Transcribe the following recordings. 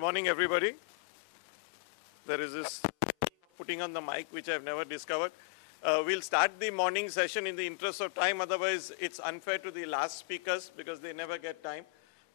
morning, everybody. There is this putting on the mic, which I've never discovered. Uh, we'll start the morning session in the interest of time, otherwise it's unfair to the last speakers because they never get time.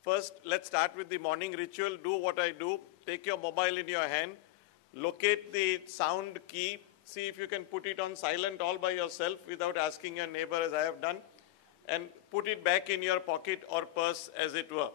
First, let's start with the morning ritual. Do what I do. Take your mobile in your hand. Locate the sound key. See if you can put it on silent all by yourself without asking your neighbor as I have done. And put it back in your pocket or purse as it were.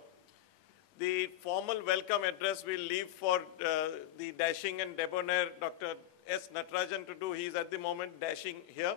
The formal welcome address we'll leave for uh, the dashing and debonair Dr. S. Natarajan to do. He's at the moment dashing here.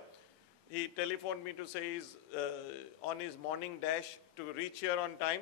He telephoned me to say he's uh, on his morning dash to reach here on time.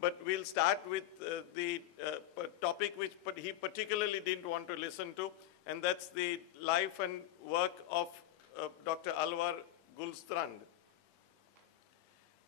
But we'll start with uh, the uh, topic which he particularly didn't want to listen to, and that's the life and work of uh, Dr. Alvar Gullstrand.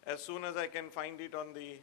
As soon as I can find it on the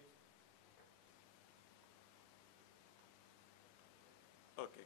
Okay.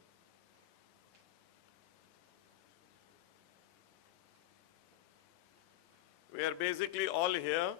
We are basically all here.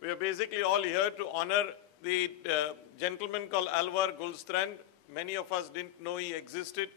We are basically all here to honor the uh, gentleman called Alvar Gullstrand. Many of us didn't know he existed.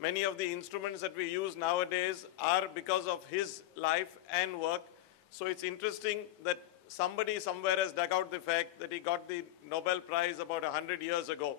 Many of the instruments that we use nowadays are because of his life and work. So it's interesting that somebody somewhere has dug out the fact that he got the Nobel Prize about 100 years ago.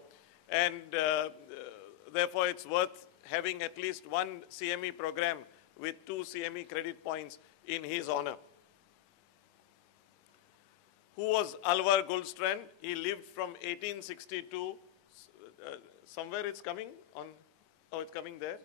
And uh, therefore, it's worth having at least one CME program with two CME credit points in his honor. Who was Alvar Gullstrand? He lived from 1862. Uh, somewhere it's coming on. Oh, it's coming there?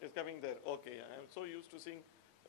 It's coming there. Okay, I'm so used to seeing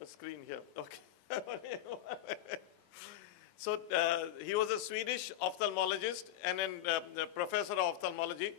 a screen here. Okay. So uh, he was a Swedish ophthalmologist and a uh, professor of ophthalmology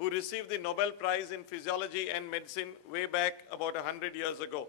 who received the Nobel Prize in Physiology and Medicine way back about 100 years ago.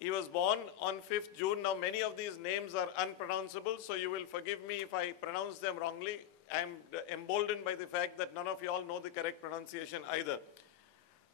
He was born on 5th June. Now, many of these names are unpronounceable, so you will forgive me if I pronounce them wrongly. I'm emboldened by the fact that none of you all know the correct pronunciation either.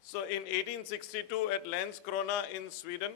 So, in 1862 at Landskrona in Sweden,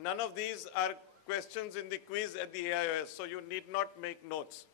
none of these are questions in the quiz at the AIOS, so you need not make notes.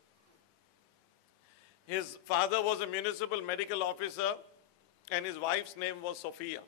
His father was a municipal medical officer, and his wife's name was Sophia.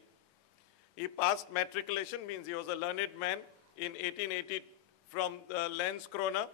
He passed matriculation, means he was a learned man, in 1880 from uh, Landskrona.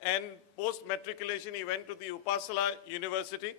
And post matriculation, he went to the Uppsala University,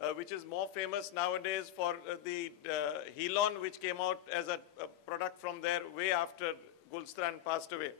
uh, which is more famous nowadays for uh, the uh, Healon, which came out as a, a, product from there way after Gullstrand passed away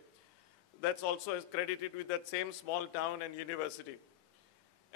that's also credited with that same small town and university.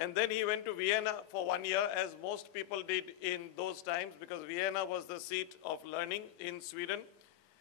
And then he went to Vienna for one year, as most people did in those times, because Vienna was the seat of learning in Sweden.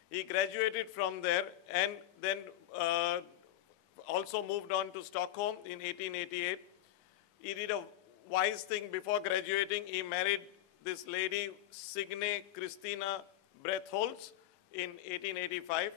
He graduated from there and then uh, also moved on to Stockholm in 1888. He did a wise thing before graduating. He married this lady, Signe Christina Breitholtz, in 1885.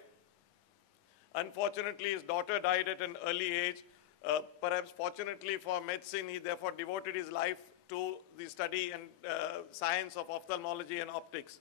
Unfortunately, his daughter died at an early age. Uh, perhaps fortunately for medicine, he therefore devoted his life to the study and uh, science of ophthalmology and optics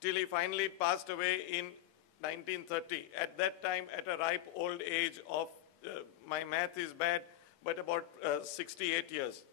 till he finally passed away in 1930. At that time, at a ripe old age of, uh, my math is bad, but about uh, 68 years.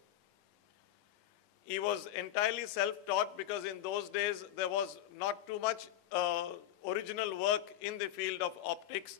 He was entirely self-taught because in those days there was not too much uh, original work in the field of optics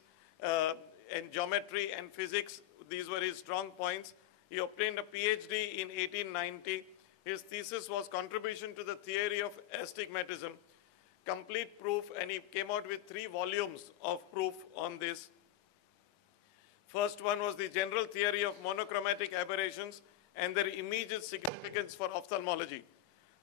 and geometry and physics. These were his strong points. He obtained a PhD in 1890. His thesis was Contribution to the Theory of Astigmatism, complete proof, and he came out with three volumes of proof on this. First one was the general theory of monochromatic aberrations and their immediate significance for ophthalmology.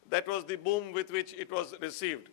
That was the boom with which it was received.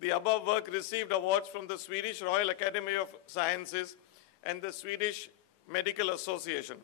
The above work received awards from the Swedish Royal Academy of Sciences and the Swedish Medical Association.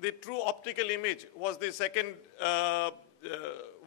The True Optical Image was the second uh, uh,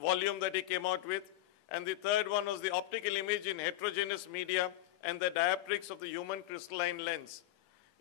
volume that he came out with. And the third one was the optical image in heterogeneous media and the dioptrics of the human crystalline lens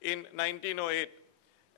in 1908.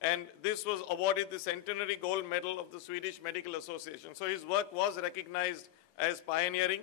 And this was awarded the centenary gold medal of the Swedish Medical Association. So his work was recognized as pioneering.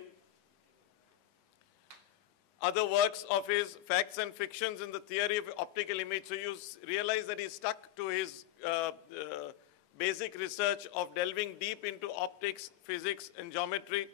Other works of his, Facts and Fictions in the Theory of Optical Image. So you realize that he stuck to his uh, uh, basic research of delving deep into optics, physics, and geometry.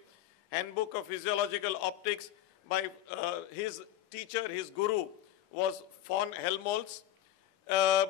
Handbook of Physiological Optics by uh, his teacher, his guru, was von Helmholtz. Uh,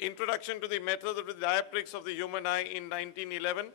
Introduction to the Method of the Dioptrics of the Human Eye in 1911.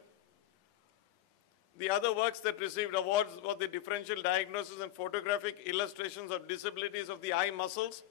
The other works that received awards were the differential diagnosis and photographic illustrations of disabilities of the eye muscles,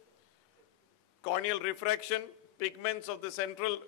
corneal refraction, pigments of the central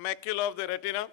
macula of the retina.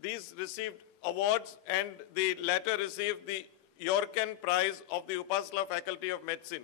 These received awards and the latter received the Yorken Prize of the Uppsala Faculty of Medicine.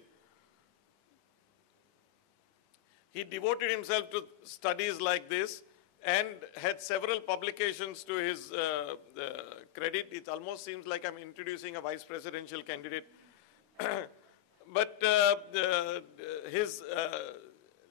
He devoted himself to studies like this and had several publications to his uh, uh, credit. It almost seems like I'm introducing a vice presidential candidate. but uh, his uh,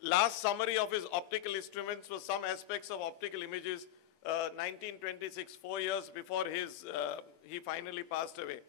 last summary of his optical instruments was some aspects of optical images, uh, 1926, four years before his, he finally passed away.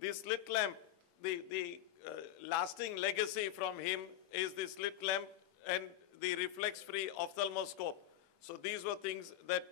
The slit lamp, the, the uh, lasting legacy from him is the slit lamp and the reflex-free ophthalmoscope. So these were things that,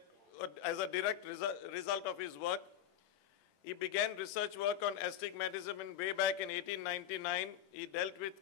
uh, as a direct resu- result of his work, he began research work on astigmatism in way back in 1899. He dealt with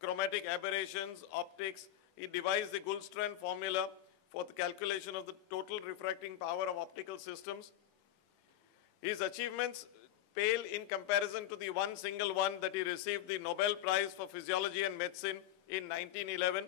chromatic aberrations, optics. He devised the Gullstrand formula for the calculation of the total refracting power of optical systems. His achievements pale in comparison to the one single one that he received the Nobel Prize for Physiology and Medicine in 1911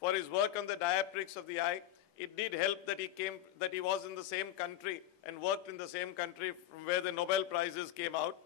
for his work on the dioptrics of the eye. It did help that he came, that he was in the same country and worked in the same country from where the Nobel Prizes came out.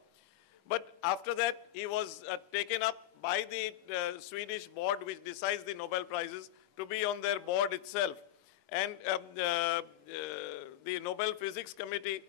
But after that, he was uh, taken up by the uh, Swedish board which decides the Nobel Prizes to be on their board itself. And um, uh, uh, the Nobel Physics Committee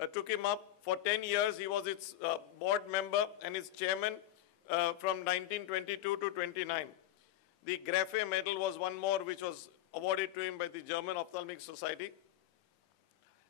uh, took him up. For 10 years, he was its uh, board member and its chairman from 1922 to 29. The Graefe Medal was one more which was awarded to him by the German Ophthalmic Society.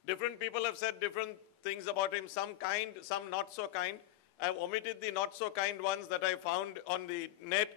Different people have said different things about him, some kind, some not so kind. I've omitted the not so kind ones that I found on the net.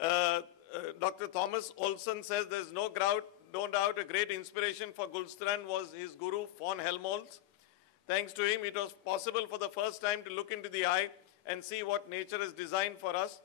Uh, uh, Dr. Thomas Olson says there's no doubt, no doubt a great inspiration for Gullstrand was his guru, von Helmholtz. Thanks to him, it was possible for the first time to look into the eye and see what nature has designed for us.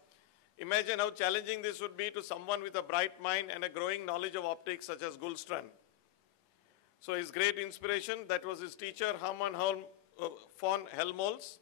Imagine how challenging this would be to someone with a bright mind and a growing knowledge of optics such as Gullstrand. So his great inspiration, that was his teacher, Hermann Helm, uh, von Helmholtz.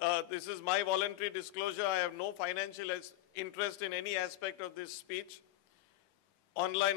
Uh, this is my voluntary disclosure. I have no financial interest in any aspect of this speech. Online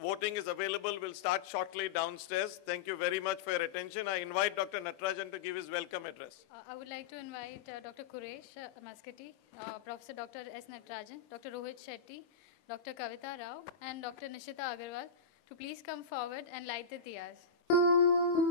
voting is available. We'll start shortly downstairs. Thank you very much for your attention. I invite Dr. Natarajan to give his welcome address. Uh, I would like to invite uh, Dr. Quresh uh, Maskati, uh, Professor Dr. S. Natarajan, Dr. Rohit Shetty, Dr. Kavita Rao, and Dr. Nishita Agarwal to please come forward and light the diyas.